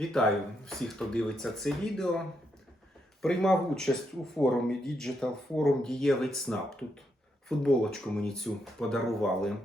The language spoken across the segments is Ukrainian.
Вітаю всіх, хто дивиться це відео. Приймав участь у форумі Digital Forum Дієвий ЦНАП. Тут футболочку мені цю подарували.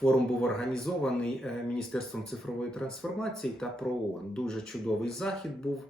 Форум був організований е, Міністерством цифрової трансформації та ПРООН. Дуже чудовий захід був.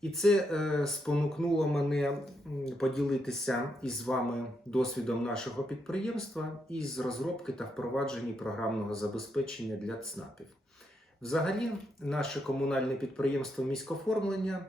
І це е, спонукнуло мене поділитися із вами досвідом нашого підприємства із розробки та впровадження програмного забезпечення для ЦНАПів. Взагалі, наше комунальне підприємство міськоформлення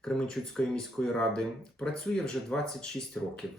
Кременчуцької міської ради працює вже 26 років.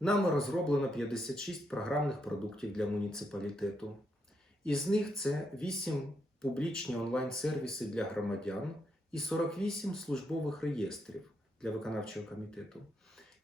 Нами розроблено 56 програмних продуктів для муніципалітету. Із них це 8 публічні онлайн-сервіси для громадян і 48 службових реєстрів для виконавчого комітету.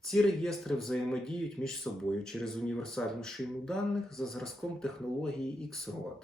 Ці реєстри взаємодіють між собою через універсальну шину даних за зразком технології XROAD.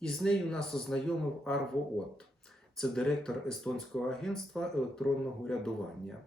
І з нею нас ознайомив Арво От. Це директор Естонського агентства електронного урядування.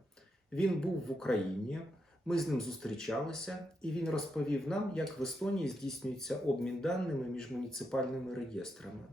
Він був в Україні, ми з ним зустрічалися, і він розповів нам, як в Естонії здійснюється обмін даними між муніципальними реєстрами.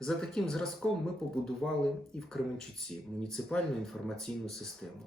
За таким зразком ми побудували і в Кременчуці муніципальну інформаційну систему.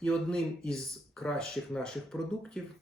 І одним із кращих наших продуктів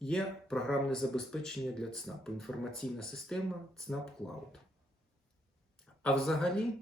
є програмне забезпечення для ЦНАПу, інформаційна система ЦНАП Cloud. А взагалі,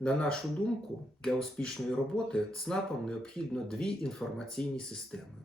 на нашу думку, для успішної роботи ЦНАПам необхідно дві інформаційні системи.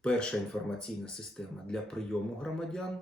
Перша інформаційна система для прийому громадян,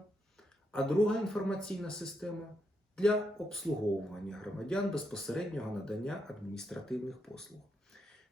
а друга інформаційна система для обслуговування громадян безпосереднього надання адміністративних послуг.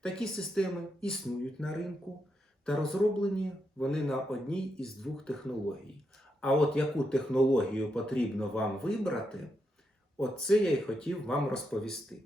Такі системи існують на ринку та розроблені вони на одній із двох технологій. А от яку технологію потрібно вам вибрати, оце я й хотів вам розповісти.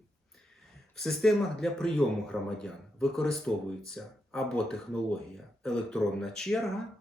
В системах для прийому громадян використовується або технологія електронна черга,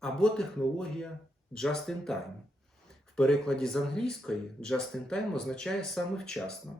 або технологія Just in Time. В перекладі з англійської Just in Time означає саме вчасно.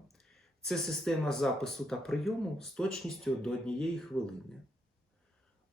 Це система запису та прийому з точністю до однієї хвилини.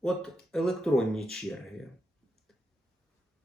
От електронні черги,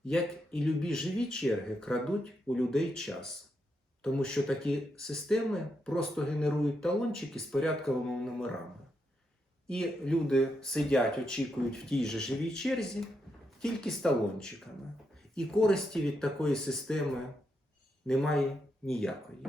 як і любі живі черги, крадуть у людей час. Тому що такі системи просто генерують талончики з порядковими номерами. І люди сидять, очікують в тій же живій черзі, тільки з талончиками. І користі від такої системи немає ніякої.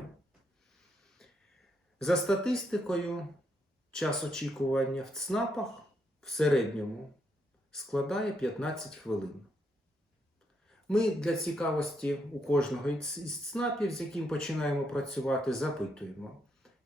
За статистикою, час очікування в ЦНАПах в середньому складає 15 хвилин. Ми для цікавості у кожного із ЦНАПів, з яким починаємо працювати, запитуємо,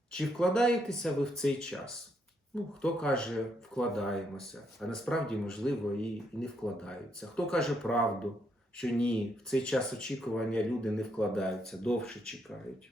чи вкладаєтеся ви в цей час? Ну, хто каже, вкладаємося, а насправді, можливо, і не вкладаються. Хто каже правду, що ні, в цей час очікування люди не вкладаються, довше чекають.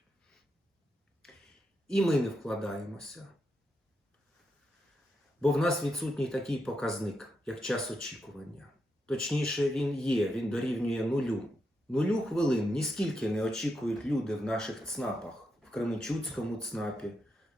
І ми не вкладаємося. Бо в нас відсутній такий показник, як час очікування. Точніше, він є, він дорівнює нулю. Нулю хвилин ніскільки не очікують люди в наших ЦНАПах, в Кременчуцькому ЦНАПі,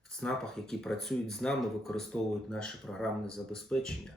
в ЦНАПах, які працюють з нами, використовують наше програмне забезпечення.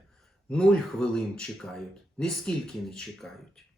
Нуль хвилин чекають, ніскільки не чекають.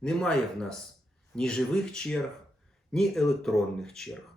Немає в нас ні живих черг, ні електронних черг,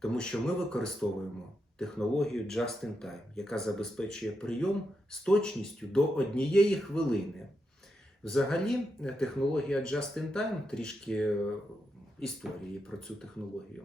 тому що ми використовуємо технологію Just in Time, яка забезпечує прийом з точністю до однієї хвилини. Взагалі, технологія Just in Time, трішки е, історії про цю технологію,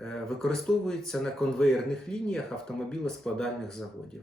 е, використовується на конвеєрних лініях автомобілескладальних заводів.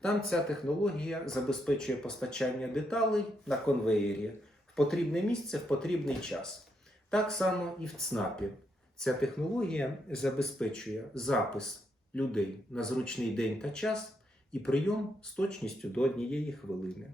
Там ця технологія забезпечує постачання деталей на конвеєрі в потрібне місце в потрібний час. Так само і в ЦНАПі. Ця технологія забезпечує запис людей на зручний день та час і прийом з точністю до однієї хвилини.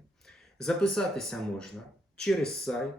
Записатися можна через сайт,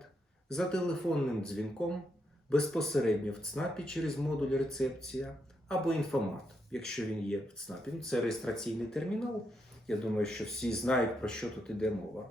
за телефонним дзвінком, безпосередньо в ЦНАПі через модуль рецепція або інфомат, якщо він є в ЦНАПі. Ну, Це реєстраційний термінал. Я думаю, що всі знають, про що тут іде мова.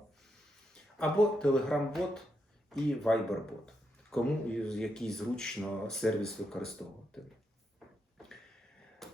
Або Telegram-бот і Viber-бот, кому який зручно сервіс використовувати.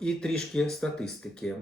І трішки статистики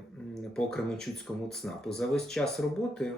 по Кременчуцькому ЦНАПу. За весь час роботи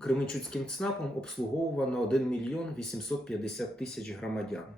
Кременчуцьким ЦНАПом обслуговувано 1 мільйон 850 тисяч громадян.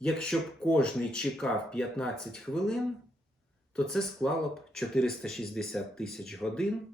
Якщо б кожний чекав 15 хвилин, то це склало б 460 тисяч годин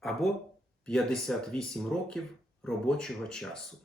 або 58 років робочого часу.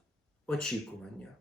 Очікування.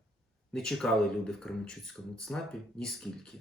Не чекали люди в Кременчуцькому ЦНАПі ні скільки.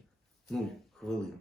Нуль хвилин.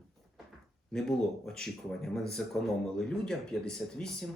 Не було очікування. Ми зекономили людям 58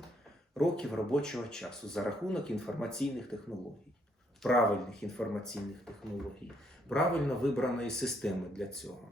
років робочого часу за рахунок інформаційних технологій, правильних інформаційних технологій, правильно вибраної системи для цього.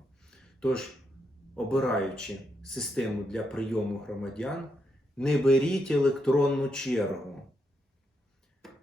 Тож, обираючи систему для прийому громадян, не беріть електронну чергу.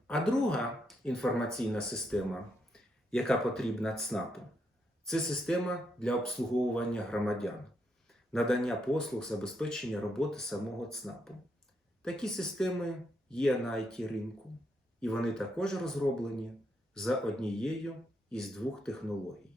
А друга інформаційна система, яка потрібна ЦНАПу, це система для обслуговування громадян, надання послуг, забезпечення роботи самого ЦНАПу. Такі системи є на it ринку, і вони також розроблені за однією із двох технологій.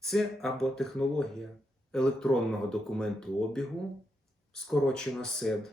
Це або технологія електронного документу обігу, скорочено СЕД.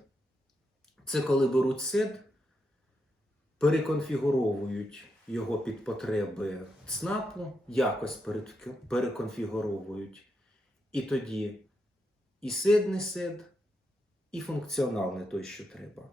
Це коли беруть СЕД, переконфігуровують його під потреби ЦНАПу, якось переконфігуровують. І тоді і СЕД не СЕД, і функціонал не той, що треба.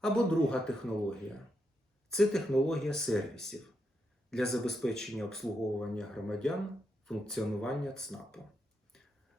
Або друга технологія це технологія сервісів для забезпечення обслуговування громадян функціонування ЦНАПу.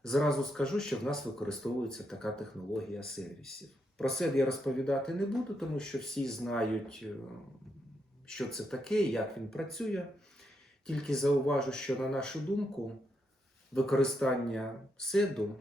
Зразу скажу, що в нас використовується така технологія сервісів. Про це я розповідати не буду, тому що всі знають, е, що це таке, як він працює. Тільки зауважу, що на нашу думку, використання СЕДу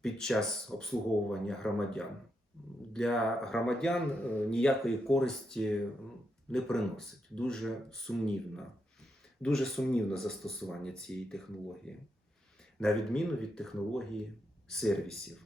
під час обслуговування громадян для громадян е, ніякої користі не приносить. Дуже сумнівно, дуже сумнівне застосування цієї технології, на відміну від технології сервісів.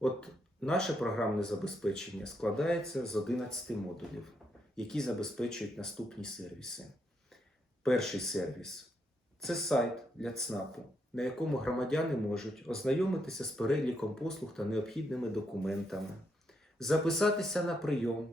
От наше програмне забезпечення складається з 11 модулів, які забезпечують наступні сервіси. Перший сервіс це сайт для ЦНАПу, на якому громадяни можуть ознайомитися з переліком послуг та необхідними документами, записатися на прийом,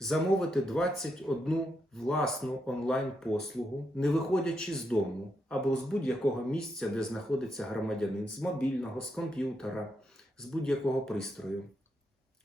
замовити 21 власну онлайн-послугу, не виходячи з дому або з будь-якого місця, де знаходиться громадянин, з мобільного, з комп'ютера, з будь-якого пристрою.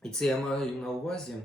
І це я маю на увазі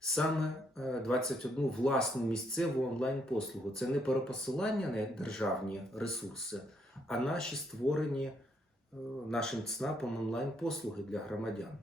саме е, 21 власну місцеву онлайн-послугу. Це не перепосилання на державні ресурси, а наші створені е, нашим ЦНАПом онлайн-послуги для громадян.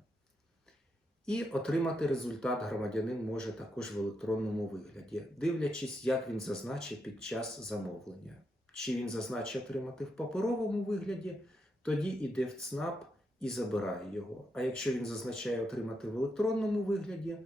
І отримати результат громадянин може також в електронному вигляді, дивлячись, як він зазначив під час замовлення. Чи він зазначив отримати в паперовому вигляді, тоді йде в ЦНАП і забирає його. А якщо він зазначає отримати в електронному вигляді,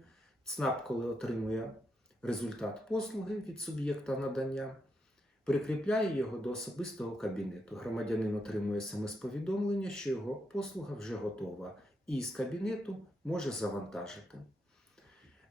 ЦНАП, коли отримує результат послуги від суб'єкта надання, прикріпляє його до особистого кабінету. Громадянин отримує смс-повідомлення, що його послуга вже готова, і з кабінету може завантажити.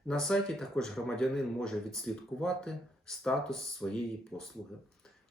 На сайті також громадянин може відслідкувати статус своєї послуги,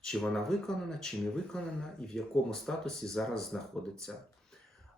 чи вона виконана, чи не виконана, і в якому статусі зараз знаходиться.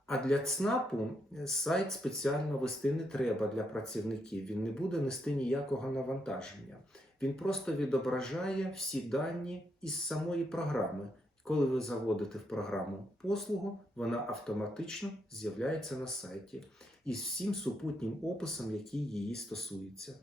А для ЦНАПу сайт спеціально вести не треба для працівників. Він не буде нести ніякого навантаження. Він просто відображає всі дані із самої програми. Коли ви заводите в програму послугу, вона автоматично з'являється на сайті із всім супутнім описом, який її стосується.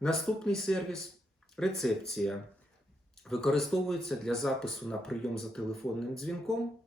Наступний сервіс рецепція. Використовується для запису на прийом за телефонним дзвінком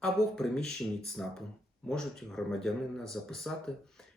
або в приміщенні ЦНАПу. Можуть громадянина записати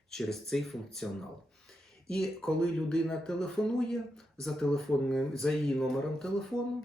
через цей функціонал. І коли людина телефонує за, телефонним, за її номером телефону,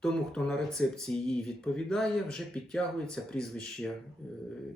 тому, хто на рецепції їй відповідає, вже підтягується прізвище е,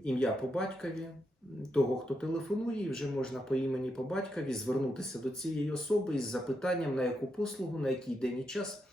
ім'я по батькові того, хто телефонує, і вже можна по імені по батькові звернутися до цієї особи із запитанням, на яку послугу, на який день і час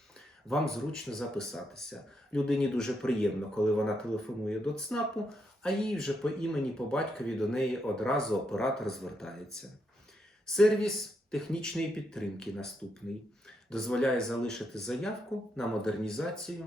вам зручно записатися. Людині дуже приємно, коли вона телефонує до ЦНАПу, а їй вже по імені по батькові до неї одразу оператор звертається. Сервіс технічної підтримки наступний дозволяє залишити заявку на модернізацію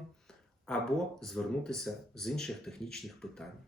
або звернутися з інших технічних питань.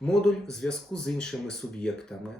Модуль зв'язку з іншими суб'єктами.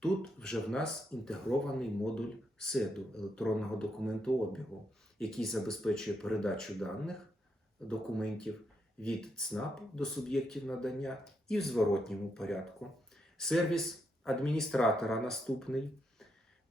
Тут вже в нас інтегрований модуль СЕДу електронного документообігу, який забезпечує передачу даних документів від ЦНАПу до суб'єктів надання і в зворотньому порядку. Сервіс адміністратора наступний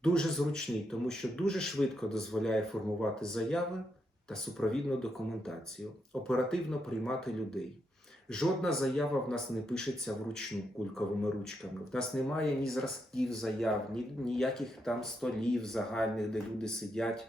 дуже зручний, тому що дуже швидко дозволяє формувати заяви та супровідну документацію, оперативно приймати людей. Жодна заява в нас не пишеться вручну кульковими ручками. В нас немає ні зразків заяв, ні ніяких там столів загальних, де люди сидять,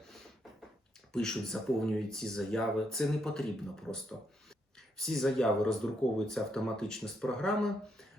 пишуть, заповнюють ці заяви. Це не потрібно просто. Всі заяви роздруковуються автоматично з програми.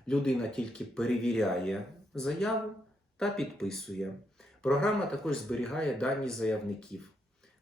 Людина тільки перевіряє заяву та підписує. Програма також зберігає дані заявників.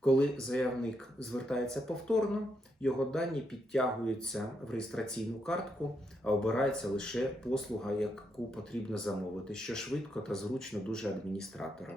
Коли заявник звертається повторно, його дані підтягуються в реєстраційну картку, а обирається лише послуга, яку потрібно замовити, що швидко та зручно дуже адміністраторам.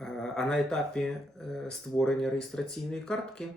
Е, А на етапі е, створення реєстраційної картки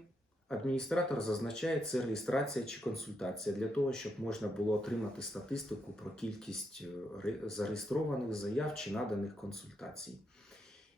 адміністратор зазначає, це реєстрація чи консультація для того, щоб можна було отримати статистику про кількість е, зареєстрованих заяв чи наданих консультацій.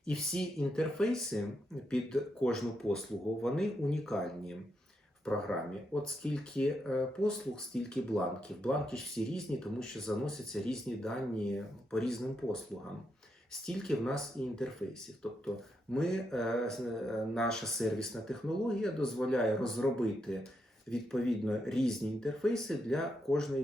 І всі інтерфейси під кожну послугу вони унікальні в програмі. От скільки послуг, стільки бланків. Бланки ж всі різні, тому що заносяться різні дані по різним послугам. Стільки в нас і інтерфейсів. Тобто, ми, е, е, наша сервісна технологія дозволяє розробити відповідно різні інтерфейси для кожної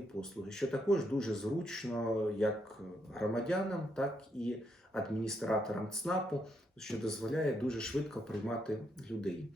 послуги, що також дуже зручно як громадянам, так і адміністраторам ЦНАПу, що дозволяє дуже швидко приймати людей.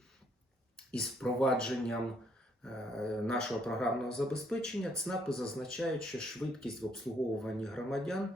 Із впровадженням е, нашого програмного забезпечення ЦНАПи зазначають, що швидкість в обслуговуванні громадян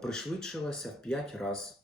пришвидшилася в 5 разів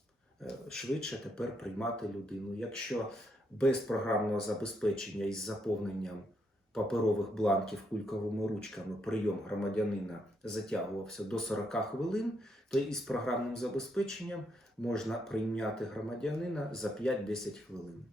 швидше тепер приймати людину. Якщо без програмного забезпечення із заповненням паперових бланків кульковими ручками прийом громадянина затягувався до 40 хвилин, то із програмним забезпеченням можна прийняти громадянина за 5-10 хвилин.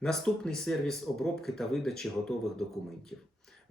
Наступний сервіс обробки та видачі готових документів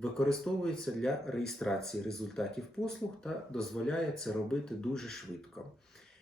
використовується для реєстрації результатів послуг та дозволяє це робити дуже швидко.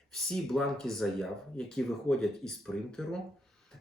Всі бланки заяв, які виходять із принтеру,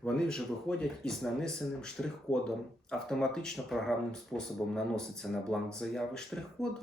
вони вже виходять із нанесеним штрих-кодом. Автоматично програмним способом наноситься на бланк заяви штрих-код.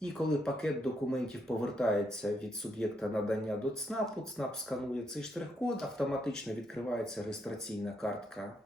І коли пакет документів повертається від суб'єкта надання до ЦНАПу, ЦНАП сканує цей штрих-код, автоматично відкривається реєстраційна картка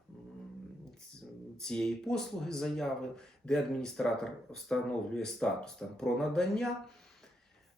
цієї послуги заяви, де адміністратор встановлює статус там, про надання,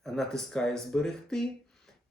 натискає зберегти.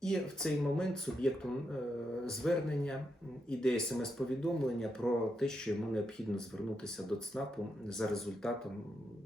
І в цей момент суб'єктом е, звернення іде смс-повідомлення про те, що йому необхідно звернутися до ЦНАПу за результатом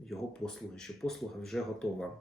його послуги, що послуга вже готова.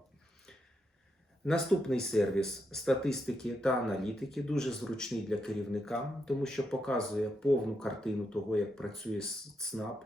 Наступний сервіс статистики та аналітики дуже зручний для керівника, тому що показує повну картину того, як працює ЦНАП,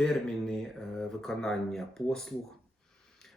терміни е, виконання послуг.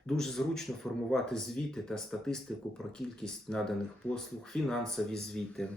Дуже зручно формувати звіти та статистику про кількість наданих послуг, фінансові звіти,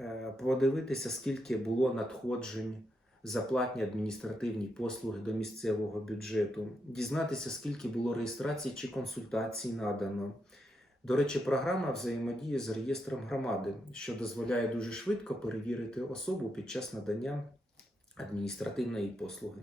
Е, подивитися, скільки було надходжень за платні адміністративні послуги до місцевого бюджету, дізнатися, скільки було реєстрацій чи консультацій надано. До речі, програма взаємодіє з реєстром громади, що дозволяє дуже швидко перевірити особу під час надання адміністративної послуги.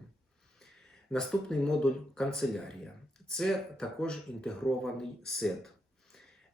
Наступний модуль канцелярія. Це також інтегрований сет.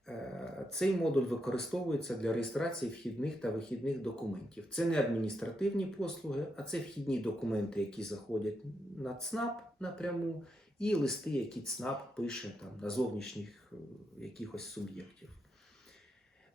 Е, Цей модуль використовується для реєстрації вхідних та вихідних документів. Це не адміністративні послуги, а це вхідні документи, які заходять на ЦНАП напряму, і листи, які ЦНАП пише там, на зовнішніх е, якихось суб'єктів.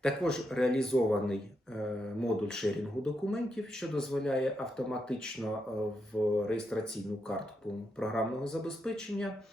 Також реалізований е, модуль шерінгу документів, що дозволяє автоматично е, в реєстраційну картку програмного забезпечення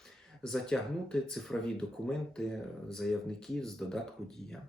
затягнути цифрові документи заявників з додатку Дія.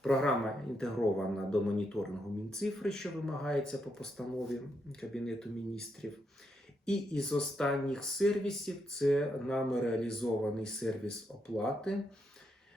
Програма інтегрована до моніторингу Мінцифри, що вимагається по постанові Кабінету міністрів. І із останніх сервісів це нами реалізований сервіс оплати,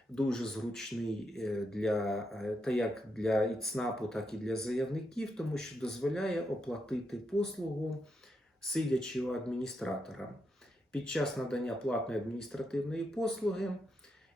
дуже зручний е, для е, та як для і ЦНАПу, так і для заявників, тому що дозволяє оплатити послугу сидячи у адміністратора. Під час надання платної адміністративної послуги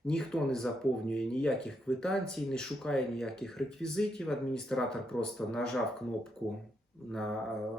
ніхто не заповнює ніяких квитанцій, не шукає ніяких реквізитів. Адміністратор просто нажав кнопку на е,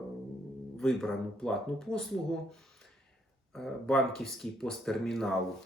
вибрану платну послугу, банківський посттермінал,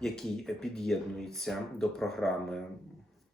який під'єднується до програми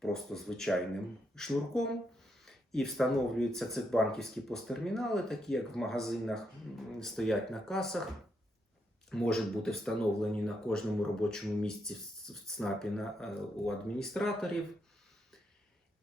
просто звичайним шнурком. І встановлюються ці банківські посттермінали, такі як в магазинах стоять на касах, можуть бути встановлені на кожному робочому місці в в ЦНАПі на, е, у адміністраторів.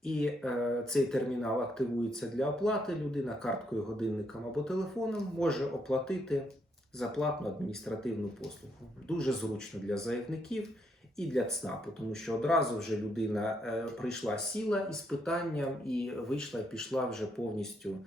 І е, цей термінал активується для оплати. Людина карткою, годинником або телефоном може оплатити за платну адміністративну послугу. Дуже зручно для заявників і для ЦНАПу, тому що одразу вже людина е, прийшла, сіла із питанням і вийшла і пішла вже повністю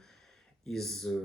із е,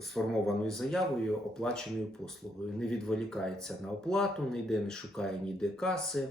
сформованою заявою, оплаченою послугою. Не відволікається на оплату, ніде не шукає ніде каси,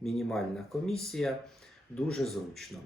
мінімальна комісія. Дуже зручно.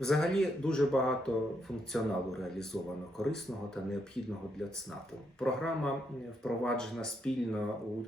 Взагалі дуже багато функціоналу реалізовано корисного та необхідного для ЦНАПу. Програма впроваджена спільно у,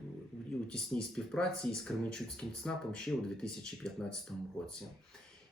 у тісній співпраці із Кременчуцьким ЦНАПом ще у 2015 році.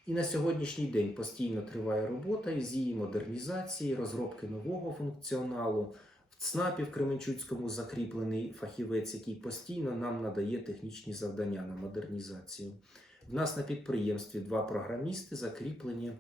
І на сьогоднішній день постійно триває робота із її модернізації, розробки нового функціоналу. В ЦНАПі в Кременчуцькому закріплений фахівець, який постійно нам надає технічні завдання на модернізацію. В нас на підприємстві два програмісти закріплені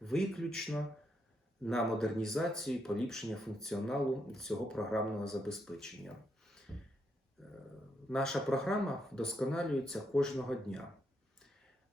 виключно на модернізацію і поліпшення функціоналу цього програмного забезпечення. Е, Наша програма вдосконалюється кожного дня.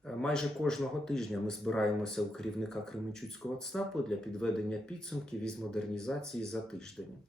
Е, Майже кожного тижня ми збираємося у керівника Кременчуцького ЦНАПу для підведення підсумків із модернізації за тиждень.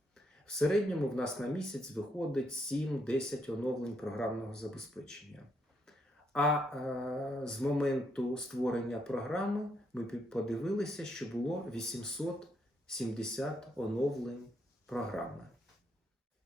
В середньому в нас на місяць виходить 7-10 оновлень програмного забезпечення. А е, з моменту створення програми ми подивилися, що було 870 оновлень програми.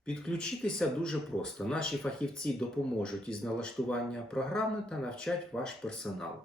Підключитися дуже просто. Наші фахівці допоможуть із налаштування програми та навчать ваш персонал.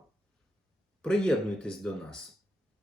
Приєднуйтесь до нас.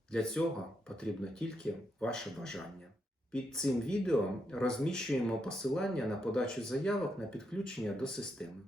Для цього потрібно тільки ваше бажання. Під цим відео розміщуємо посилання на подачу заявок на підключення до системи.